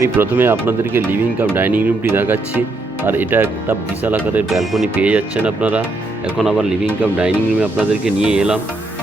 আমি প্রথমে আপনাদেরকে লিভিং কাম ডাইনিং রুমটি দেখাচ্ছি। আর এটা একটা বিশাল আকারের ব্যালকনি পেয়ে যাচ্ছেন আপনারা। এখন আবার লিভিং কাম ডাইনিং রুমে আপনাদেরকে নিয়ে এলাম।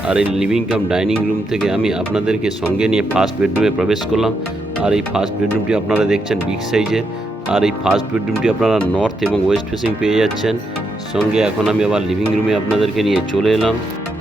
আর এই লিভিং কাম ডাইনিং রুম থেকে আমি আপনাদেরকে সঙ্গে নিয়ে ফার্স্ট বেডরুমে প্রবেশ করলাম। আর এই ফার্স্ট বেডরুমটি আপনারা দেখছেন বিগ সাইজের আর এই ফার্স্ট বেডরুমটি আপনারা নর্থ এবং ওয়েস্ট ফেসিং পেয়ে যাচ্ছেন। সঙ্গে এখন আমি আবার লিভিং রুমে আপনাদেরকে নিয়ে চলে এলাম।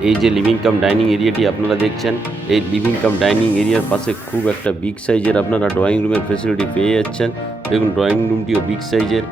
এই যে লিভিং কাম ডাইনিং এরিয়াটি আপনারা দেখছেন, এই লিভিং কাম ডাইনিং এরিয়ার পাশে খুব একটা বিগ সাইজের আপনারা ড্রয়িং রুমের ফেসিলিটি পেয়ে যাচ্ছেন। দেখুন ড্রয়িং রুমটিও বিগ সাইজের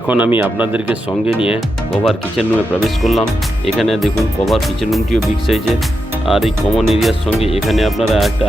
এখন আমি আপনাদেরকে সঙ্গে নিয়ে কভার কিচেন রুমে প্রবেশ করলাম। এখানে দেখুন কভার কিচেন রুমটিও বিগ সাইজের আর এই কমন এরিয়ার সঙ্গে এখানে আপনারা একটা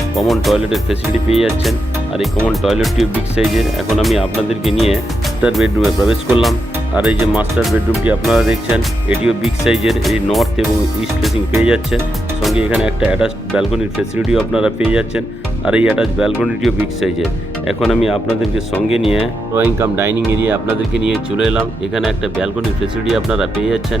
কমন টয়লেটের ফেসিলিটি পেয়ে যাচ্ছেন। আর এই কমন টয়লেটটিও বিগ সাইজের এখন আমি আপনাদেরকে নিয়ে মাস্টার বেডরুমে প্রবেশ করলাম। আর এই যে মাস্টার বেডরুমটি আপনারা দেখছেন, এটিও বিগ সাইজের এই নর্থ এবং ইস্ট ফেসিং পেয়ে যাচ্ছেন। সঙ্গে এখানে একটা অ্যাটাচ ব্যালকনির ফেসিলিটিও আপনারা পেয়ে যাচ্ছেন, আর এই অ্যাটাচ ব্যালকনিটিও বিগ সাইজের এখন আমি আপনাদেরকে সঙ্গে নিয়ে ড্রয়িং কাম ডাইনিং এরিয়া আপনাদেরকে নিয়ে চলে এলাম। এখানে একটা ব্যালকনির ফেসিলিটি আপনারা পেয়ে যাচ্ছেন।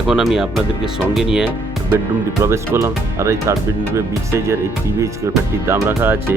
এখন আমি আপনাদেরকে সঙ্গে নিয়ে বেডরুমটি প্রবেশ করলাম। আর এই থার্ড বেডরুমে বিগ সাইজের এই থ্রি বিএইচকে ফ্ল্যাটটির দাম রাখা আছে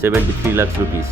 সেভেন্টি থ্রি লাখ রুপিস